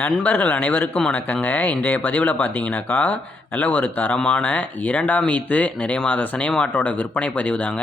நண்பர்கள் அனைவருக்கும் வணக்கங்க. இன்றைய பதிவில் பார்த்தீங்கன்னாக்கா நல்ல ஒரு தரமான இரண்டாம் ஈத்து நிறை மாத சினை மாட்டோட விற்பனை பதிவு தாங்க.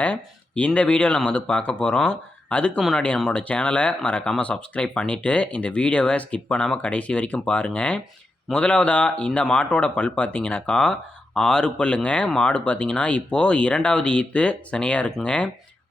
இந்த வீடியோவில் நம்ம வந்து பார்க்க போகிறோம் அதுக்கு முன்னாடி நம்மளோட சேனலை மறக்காமல் சப்ஸ்கிரைப் பண்ணிவிட்டு இந்த வீடியோவை ஸ்கிப் பண்ணாமல் கடைசி வரைக்கும் பாருங்கள் முதலாவதாக இந்த மாட்டோட பல் பார்த்தீங்கன்னாக்கா ஆறு பல்லுங்க. மாடு பார்த்தீங்கன்னா இப்போது இரண்டாவது ஈத்து சினையாக இருக்குங்க.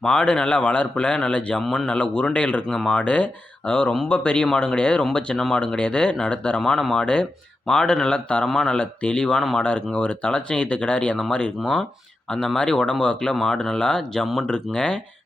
மாடு நல்லா வளர்ப்பில் நல்ல ஜம்முன்னு நல்ல உருண்டைகள் இருக்குங்க மாடு. அதாவது ரொம்ப பெரிய மாடும் கிடையாது ரொம்ப சின்ன மாடும் கிடையாது. நடுத்தரமான மாடு. மாடு நல்லா தரமாக நல்ல தெளிவான மாடாக இருக்குங்க. ஒரு தலைச்சங்கத்து கிடாரி அந்த மாதிரி இருக்குமோ அந்த மாதிரி உடம்பு வாக்கில் மாடு நல்லா ஜம்முன்னு இருக்குங்க.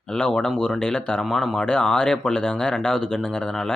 நல்லா உடம்பு உருண்டையில் தரமான மாடு. ஆறே பல்லு தாங்க ரெண்டாவது கண்ணுங்கிறதுனால.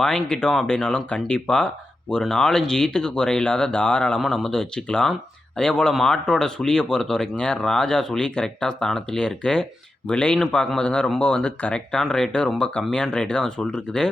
வாங்கிக்கிட்டோம் அப்படின்னாலும் கண்டிப்பாக ஒரு நாலஞ்சு ஈத்துக்கு குறையில்லாத தாராளமாக நம்ம வந்து வச்சுக்கலாம். அதே போல் மாட்டோட சுழியை பொறுத்த வரைக்குங்க ராஜா சுழி கரெக்டாக ஸ்தானத்துலேயே இருக்குது விலைன்னு பார்க்கும்போதுங்க ரொம்ப வந்து கரெக்டான ரேட்டு ரொம்ப கம்மியான ரேட்டு தான் அவன் சொல்லிருக்குது.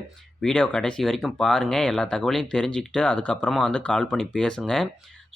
வீடியோ கடைசி வரைக்கும் பாருங்கள் எல்லா தகவலையும் தெரிஞ்சுக்கிட்டு அதுக்கப்புறமா வந்து கால் பண்ணி பேசுங்க.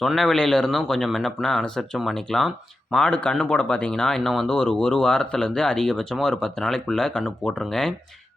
சொன்ன விலையிலேருந்தும் கொஞ்சம் மென்னப்புனா அனுசரிச்சும் பண்ணிக்கலாம். மாடு கன்று போட பார்த்தீங்கன்னா இன்னும் வந்து ஒரு ஒரு வாரத்துலேருந்து அதிகபட்சமாக ஒரு பத்து நாளைக்குள்ளே கன்று போட்டுருங்க.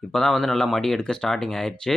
இப்போ தான் வந்து நல்லா மடி எடுக்க ஸ்டார்டிங் ஆயிடுச்சு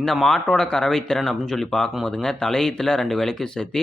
இந்த மாட்டோட கறவை திறன் அப்படின்னு சொல்லி பார்க்கும்போதுங்க தலையத்தில் ரெண்டு விலைக்கு சேர்த்து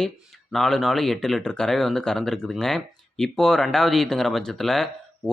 நாலு நாலு எட்டு லிட்டர் கறவை வந்து கறந்துருக்குதுங்க. இப்போது ரெண்டாவது ஈத்துங்கிற பட்சத்தில்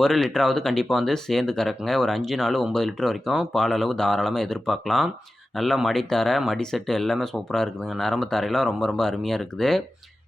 ஒரு லிட்டராவது கண்டிப்பாக வந்து சேர்ந்து கறக்குங்க. ஒரு அஞ்சு நாள் ஒம்பது லிட்டர் வரைக்கும் பால் அளவு தாராளமாக எதிர்பார்க்கலாம். நல்லா மடித்தரை மடி செட்டு எல்லாமே சூப்பராக இருக்குதுங்க. நரம்பு தரையெல்லாம் ரொம்ப ரொம்ப அருமையாக இருக்குது.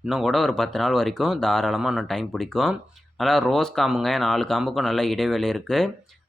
இன்னும் கூட ஒரு பத்து நாள் வரைக்கும் தாராளமாக இன்னும் டைம் பிடிக்கும். நல்லா ரோஸ் காம்புங்க. நாலு காம்புக்கும் நல்லா இடைவெளி இருக்குது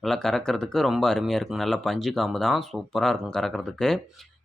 நல்லா கறக்கிறதுக்கு ரொம்ப அருமையாக இருக்குங்க. நல்லா பஞ்சு காம்பு தான். சூப்பராக இருக்கும் கறக்கிறதுக்கு.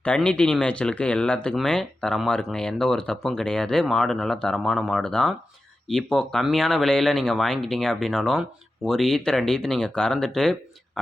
தண்ணி தீனி மேய்ச்சலுக்கு எல்லாத்துக்குமே தரமாக இருக்குங்க. எந்த ஒரு தப்பும் கிடையாது. மாடு நல்லா தரமான மாடு தான். இப்போது கம்மியான விலையில் நீங்கள் வாங்கிட்டீங்க அப்படின்னாலும் ஒரு ஈத்து ரெண்டு ஈத்து நீங்கள் கறந்துட்டு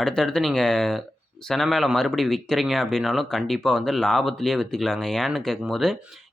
அடுத்தடுத்து நீங்கள் சென மேலே மறுபடியும் விற்கிறீங்க அப்படின்னாலும் கண்டிப்பாக வந்து லாபத்துலேயே விற்றுக்கலாங்க ஏன்னு கேட்கும்போது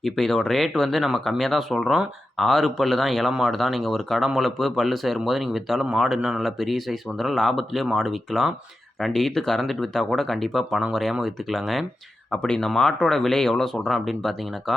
இப்போ இதோட ரேட் வந்து நம்ம கம்மியாக தான் சொல்கிறோம் ஆறு பல்லு தான் இளம் மாடு தான். நீங்கள் ஒரு கடமுளப்பு பல்லு சேரும்போது நீங்கள் விற்றாலும் மாடு இன்னும் நல்லா பெரிய சைஸ் வந்துடும். லாபத்துலேயே மாடு விற்கலாம் ரெண்டு ஈத்து கறந்துட்டு விற்றா கூட கண்டிப்பாக பணம் குறையாமல் விற்றுக்கலாங்க அப்படி இந்த மாட்டோட விலை எவ்வளோ சொல்கிறான் அப்படின்னு பார்த்தீங்கன்னாக்கா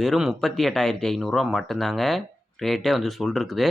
வெறும் முப்பத்தி எட்டாயிரத்தி ஐநூறுரூவா மட்டும்தாங்க ரேட்டே வந்து சொல்லிருக்குது.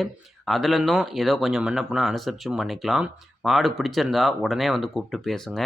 அதுலேருந்தும் ஏதோ கொஞ்சம் முன்ன அனுசரிச்சும் பண்ணிக்கலாம். மாடு பிடிச்சிருந்தா உடனே வந்து கூப்பிட்டு பேசுங்க.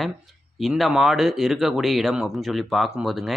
இந்த மாடு இருக்கக்கூடிய இடம் அப்படின்னு சொல்லி பார்க்கும்போதுங்க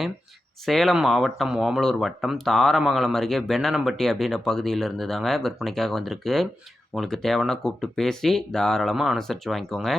சேலம் மாவட்டம் ஓமலூர் வட்டம் தாரமங்கலம் அருகே பெண்ணனம்பட்டி அப்படின்ற பகுதியில் இருந்து தாங்க விற்பனைக்காக வந்திருக்கு. உங்களுக்கு தேவைன்னா கூப்பிட்டு பேசி தாராளமாக அனுசரித்து வாங்கிக்கோங்க.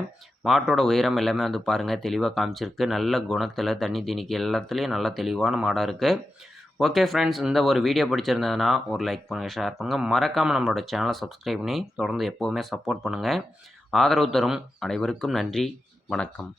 மாட்டோட உயரம் எல்லாமே வந்து பாருங்கள் தெளிவாக காமிச்சிருக்கு. நல்ல குணத்தில் தண்ணி திணிக்கு எல்லாத்துலேயும் நல்ல தெளிவான மாடாக இருக்குது ஓகே ஃப்ரெண்ட்ஸ் இந்த ஒரு வீடியோ பிடிச்சிருந்ததுன்னா ஒரு லைக் பண்ணுங்கள் ஷேர் பண்ணுங்கள் மறக்காமல் நம்மளோட சேனலை சப்ஸ்கிரைப் பண்ணி தொடர்ந்து எப்போவுமே சப்போர்ட் பண்ணுங்கள் ஆதரவு தரும் அனைவருக்கும் நன்றி வணக்கம்.